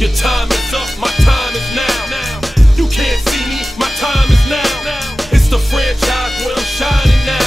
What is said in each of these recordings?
Your time is up, my time is now. You can't see me, my time is now. It's the franchise where I'm shining now.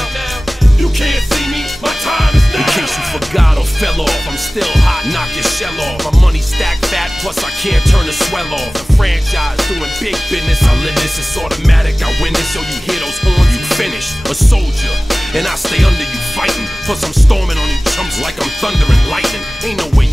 You can't see me, my time is now. In case you forgot or fell off, I'm still hot, knock your shell off. My money stacked fat, plus I can't turn the swell off. The franchise doing big business, I live this, it's automatic. I win this, so you hear those horns, you finish. A soldier, and I stay under you fighting. Plus I'm storming on you chumps like I'm thunder and lightning. Ain't no way you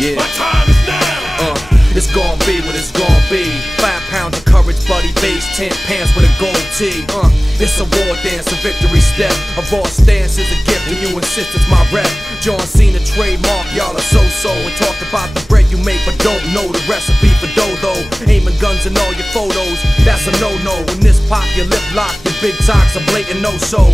Yeah. my time is now. Uh, it's gonna be what it's gonna be. Five pounds of courage, base, ten pants with a gold tee. Uh, it's a war dance, a victory step. A raw stance is a gift, and you insist it's my rep. John Cena trademark, y'all are so so. And talk about the bread you make, but don't know the recipe for dough though. Aiming guns in all your photos, that's a no no. When this pop, your lip lock, your big talks are blatant no so.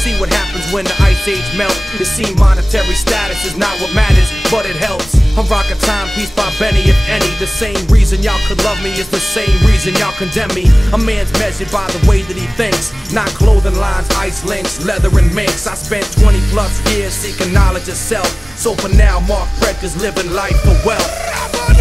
See what happens when the ice age melt. You see, monetary status is not what matters, but it helps. I'm rocking timepiece by Benny, if any. The same reason y'all could love me is the same reason y'all condemn me. A man's measured by the way that he thinks, not clothing lines, ice links, leather and minks. I spent 20 plus years seeking knowledge of self. So for now, Marc Predka's living life for wealth.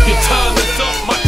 Your time is up, my